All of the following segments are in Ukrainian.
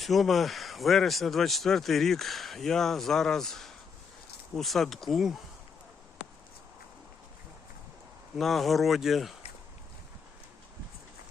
7 вересня 24 рік. Я зараз у садку на городі.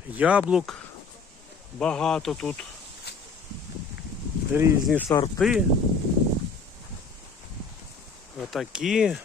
Яблук багато тут. Різні сорти. Отакі.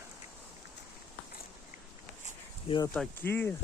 І отакі.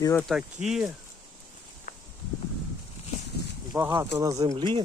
І отакі. Багато на землі.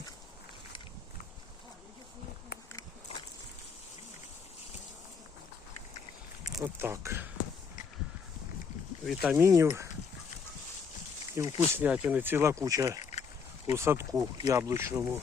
Отак. Вітамінів і вкуснятини, ціла куча у садку яблучному.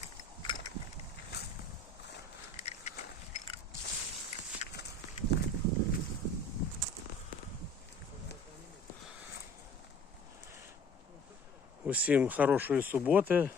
Усім хорошої суботи.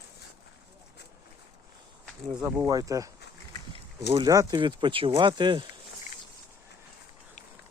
Не забувайте гуляти, відпочивати.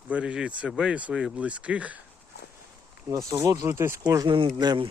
Бережіть себе і своїх близьких. Насолоджуйтесь кожним днем.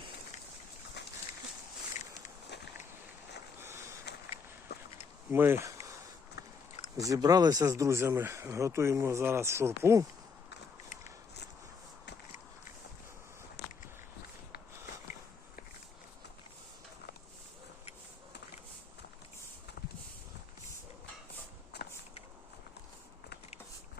Ми зібралися з друзями, готуємо зараз шурпу.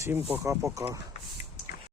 Всім пока-пока.